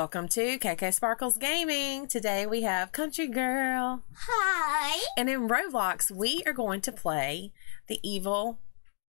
Welcome to KK Sparkles Gaming. Today we have Country Girl. Hi. And in Roblox, we are going to play the evil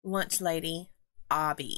lunch lady, Obby.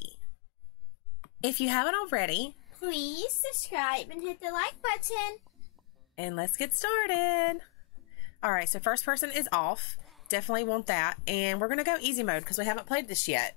If you haven't already, Please subscribe and hit the like button. and let's get started. All right, so first person is off. Definitely want that. And we're going to go easy mode because we haven't played this yet.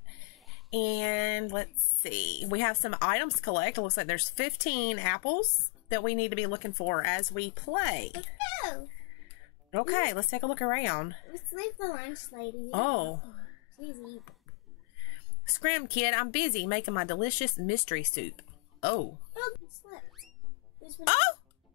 And let's see. We have some items to collect. It looks like there's 15 apples that we need to be looking for as we play. Oh, Okay, let's take a look around. let's leave the lunch lady. Oh. Scram kid, I'm busy making my delicious mystery soup. Oh. Oh, I slipped. Oh!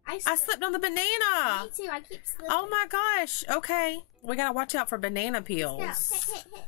I I slipped. slipped on the banana. Me too. I keep slipping. Oh my gosh. Okay. We gotta watch out for banana peels. Hit, hit, hit.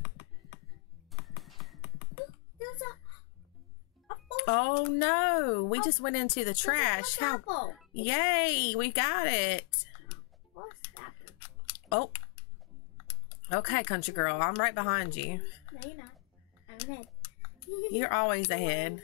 Ooh, There's a. a full- Oh no. We just went into the trash. How apple. Yay, we got it. What's that? Oh. Okay, country girl. I'm right behind you. No, you're not. I'm ahead. You're always ahead.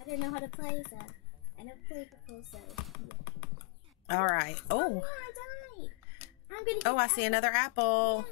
I don't know how to play, so I don't play before, so. All right. Oh, Oh. I died. I'm gonna. Oh, see another apple.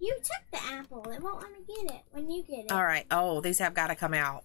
You took the apple. It won't let me get it when you get it. All right. Oh, these have got to come out.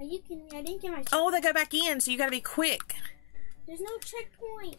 Oh, you can. I didn't get my. Oh, they go back in, so you got to be quick. There's no checkpoint.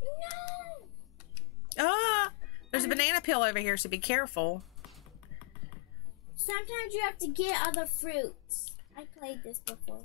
No. Ah, there's a banana peel over here, so be careful. Sometimes you have to get other fruits. I played this before.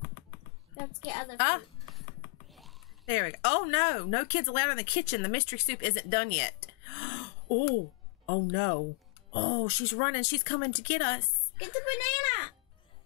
To get other Ah. fruits. There we go. Oh no, no kids allowed in the kitchen. The mystery soup isn't done yet. Oh, oh no. Oh, she's running. She's coming to get us. Get the banana.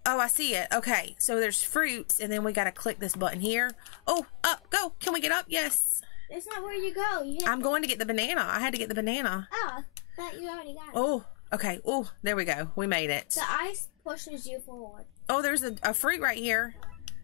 Oh, I see it. Okay, so there's fruits, and then we gotta click this button here. Oh, up, go. Can we get up? Yes. That's not where you go. You. I'm going to get the banana. I had to get the banana. oh, thought you already got it. Oh, okay. Oh, there we go. We made it. The ice pushes you forward. Oh, there's a, a fruit right here.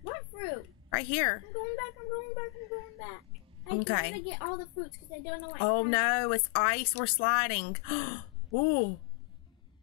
What fruit? Right here. I'm going back. I'm going back. I'm going back. I Okay. gotta get all the fruits because I don't know what. Oh no, it's ice. We're sliding. oh.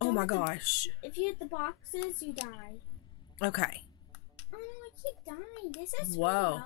Oh my Don't the- gosh. If you hit the boxes, you die. Okay. Oh no, I keep dying. This is Whoa.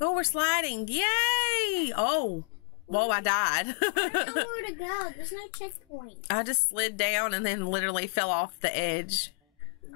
Oh, we're sliding. Yay! Oh. Whoa, I died. I don't know where to go. There's no checkpoint. I just slid down and then literally fell off the edge.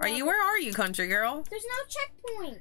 Are you, where are you, country girl? There's no checkpoint.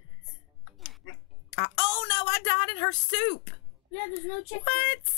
I, oh no, I died in her soup. Yeah, there's no checkpoint. What?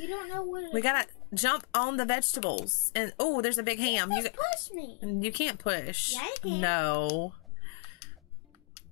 You don't know what. It We gotta jump on the vegetables. And oh, there's a big ham. You, push me. you can't push. Yeah, can. No.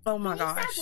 Oh my Can you stop gosh.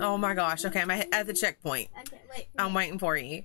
Oh my gosh. Okay, I'm at the checkpoint. Okay, wait. I'm waiting for you.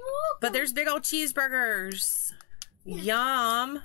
Oh, But there's big old cheeseburgers. Yum.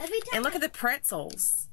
every time. And look at the pretzels.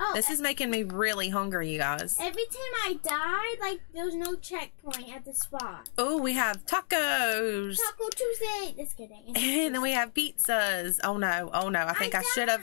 Oh, This is making me really hungry, you guys. every time I died, like there's no checkpoint at the spot. Oh, we have tacos. Taco Tuesday. Just kidding. And then we have pizzas. Oh no. Oh no. I think I, I should have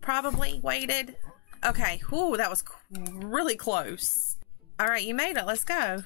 probably waited. Okay. Ooh, that was really close. All right, you made it. Let's go.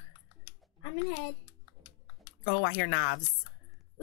I'm in head. Oh, I hear knives.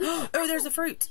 Ooh, Oh, there's a fruit.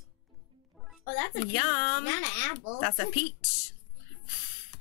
Oh, that's a peach, Yum. not an apple. That's a peach.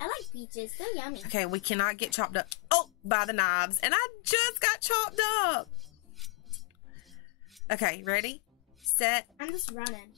I like peaches. They're yummy. Okay, we cannot get chopped up. Oh, by the knives. And I just got chopped up. Okay, ready? Set. I'm just running.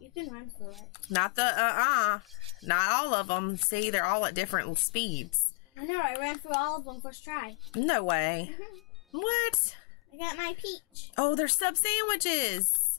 You can run for it. Not the uh-uh. Not all of them. See, they're all at different speeds. I know. I ran through all of them first try. No way. Mhm. What? I got my peach. Oh, they're sub sandwiches.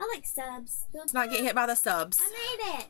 I like subs. They're not get hit by the subs. I made it.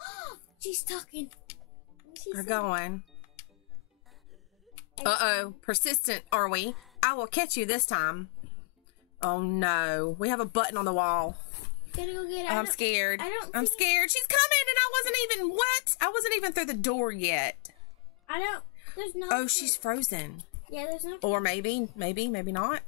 She's talking. She We're going. Uh-oh. Persistent, are we? I will catch you this time. Oh no. We have a button on the wall. Gotta go get it. I'm scared. I don't I'm scared. She's coming and I wasn't even what? I wasn't even through the door yet. I don't. There's no. Oh, she's frozen. Yeah, there's no. Or maybe, maybe, maybe not.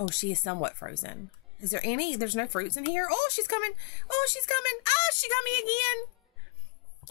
Oh, she is somewhat frozen. Is there any? There's no fruits in here. Oh, she's coming. Oh, she's coming. Oh, she got me again.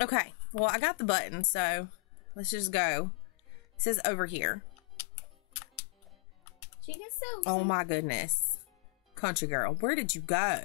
Okay. Well, I got the button, so let's just go. It says over here. She can still. Oh my goodness. Country girl, where did you go?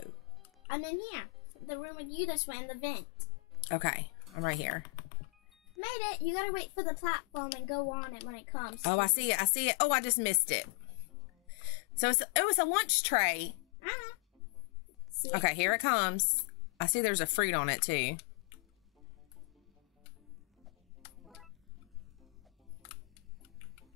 I'm in here. The room with you. That's in the vent. Okay, I'm right here. Made it. You gotta wait for the platform and go on it when it comes. Oh, I see it. I see it. Oh, I just missed it. So it's it was a lunch tray. I know. See? Okay, here it comes. I see there's a fruit on it too.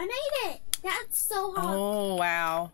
I made it. That's so hard. Oh wow.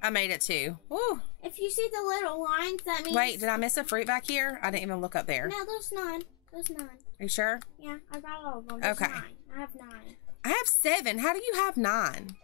I made it too. Woo. If you see the little lines, that means. Wait, did I miss a fruit back here? I didn't even look up there. No, there's none. There's none. Are you sure? Yeah, I got all of them. There's Okay. nine. I have nine. I have seven. How do you have nine?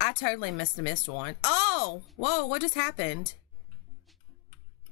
I totally missed a missed one. Oh, whoa, what just happened?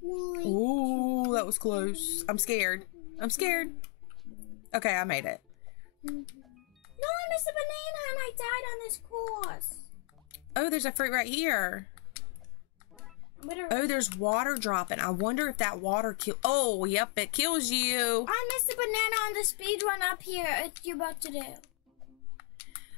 Ooh, that was close. I'm scared. I'm scared. Okay, I made it. Mm-hmm. Missed a banana and I died on this course. Oh, there's a fruit right here. Oh, there's water dropping. I wonder if that water kill. Oh, yep, it kills you. I missed a banana on the speed run up here. It's you're about to do.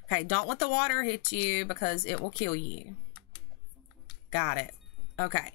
Okay, don't let the water hit you because it will kill you. Got it. Okay.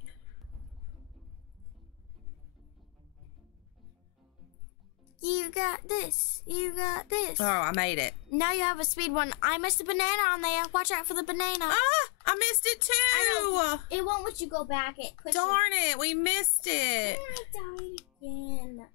You got this. You got this. Oh, I made it. Now you have a speed one. I missed a banana on there. Watch out for the banana. Ah, I missed it I too. It won't let you go back. It pushes. Darn it, we missed it. I died again.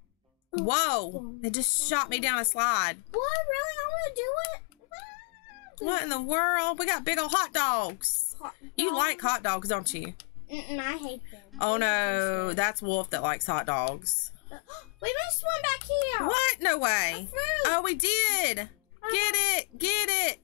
Whoa, it just shot me down a slide. What? Really? I want to do it. What in the world? We got big old hot dogs. Hot You like hot dogs, don't you? Mm-mm, I hate them. Oh no, that's Wolf that likes hot dogs. We missed one back here. What? No way. Oh, we did. Uh, get it. Get it.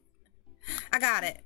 I got it.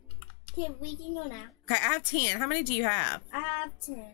Okay, we can go now. Okay, I have 10. How many do you have? I have ten.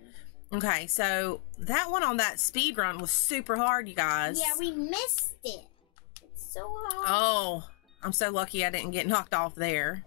Okay, so that one on that speed run was super hard, you guys. Yeah, we missed it. It's so hard. Oh, I'm so lucky I didn't get knocked off there.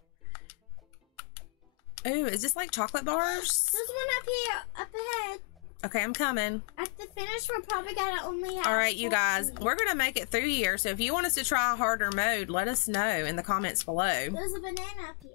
Ooh, is this like chocolate bars? There's one up here, up ahead. Okay, I'm coming. At the finish, we're probably gonna only have. All right, you guys, 14. we're going to make it through here. So if you want us to try a harder mode, let us know in the comments below. There's a banana up here.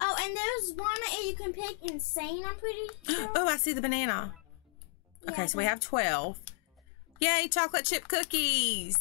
Oh, and there's one that you can pick insane. I'm pretty sure. Oh, I see the banana. Okay, so we have 12. Yay, chocolate chip cookies.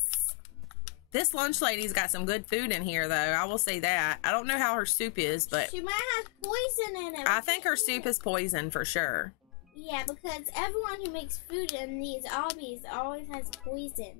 This lunch lady's got some good food in here, though. I will say that. I don't know how her soup is, but She might have poison in it. I think her soup is poison for sure. Yeah, because everyone who makes food in these obbies always has poison.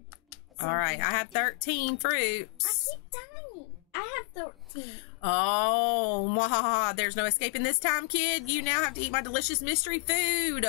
All right, I have 13 fruits. I keep dying. I have 13. Oh, mwahaha. There's no escaping this time, kid. You now have to eat my delicious mystery food.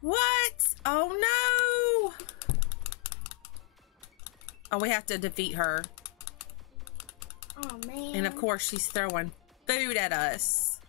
What? Oh, no. Oh, we have to defeat her. Oh, man. And of course, she's throwing food at us.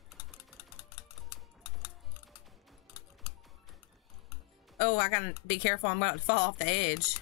Oh, I gotta be careful. I'm about to fall off the edge.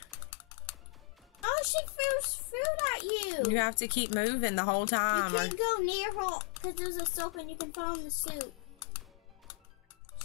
Oh, she throws food at you. You have to keep moving the whole You time. or- can't go near her because there's a soap and you can fall in the soup.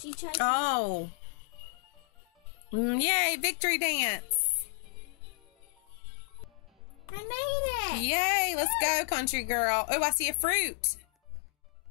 She tries. Oh. Mm, yay, victory dance. I made it. Yay, let's go, country girl. Oh, I see a fruit.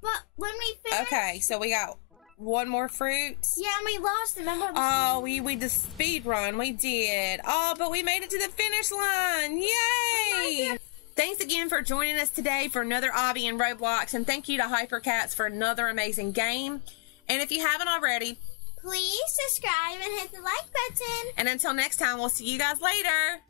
But when we finished. Okay, so we got one more fruit. Yeah, and we lost. Remember? the- Oh, we we did speed run. We did. Oh, but we made it to the finish line. Yay! Thanks again for joining us today for another Obby and Roblox, and thank you to Hypercatz for another amazing game. And if you haven't already, Please subscribe and hit the like button. and until next time, we'll see you guys later.